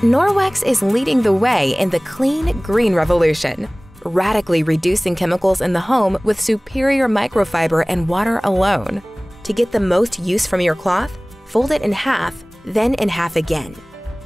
Norwex is leading the way in the clean green revolution, radically reducing chemicals in the home with superior microfiber and water alone. To get the most use from your cloth, fold it in half, then in half again.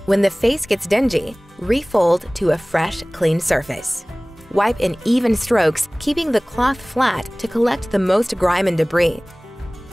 When the face gets dingy, refold to a fresh, clean surface. Wipe in even strokes, keeping the cloth flat to collect the most grime and debris.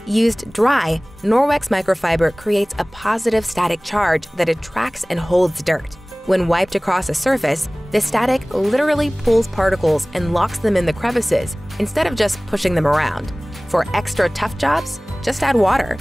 Used dry, Norwex microfiber creates a positive static charge that attracts and holds dirt. When wiped across a surface, the static literally pulls particles and locks them in the crevices instead of just pushing them around. For extra tough jobs, just add water.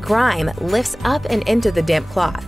Grime lifts up and into the damp cloth.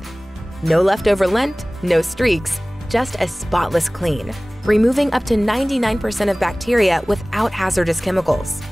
No leftover lint, no streaks, just a spotless clean, removing up to 99% of bacteria without hazardous chemicals.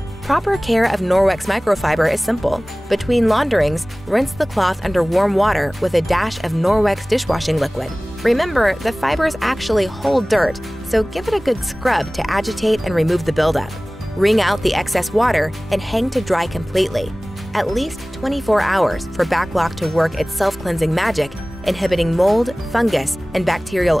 Proper care of Norwex microfiber is simple. Between launderings, rinse the cloth under warm water with a dash of Norwex dishwashing liquid. Remember, the fibers actually hold dirt, so give it a good scrub to agitate and remove the buildup. Wring out the excess water and hang to dry completely. At least 24 hours for BacLock to work its self-cleansing magic, inhibiting mold, fungus, and bacterial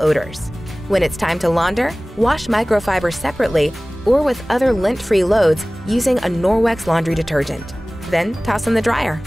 odors. When it's time to launder, wash microfiber separately or with other lint-free loads using a Norwex laundry detergent. Then toss in the dryer.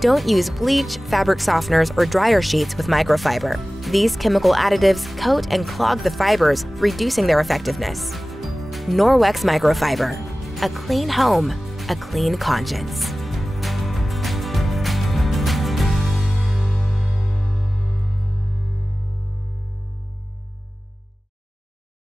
Don't use bleach, fabric softeners, or dryer sheets with microfiber. These chemical additives coat and clog the fibers, reducing their effectiveness. Norwex microfiber. A clean home, a clean conscience.